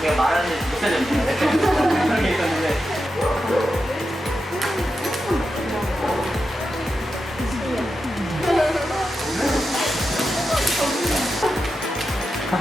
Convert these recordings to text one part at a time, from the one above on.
제가 말하는데 비싸졌네요. 그런 게 있었는데.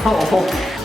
어.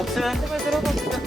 없으면 제발 들어가 주자.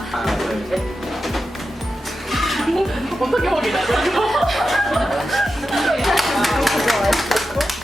하나, 둘, 셋.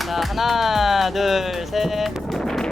자, 하나, 둘, 셋.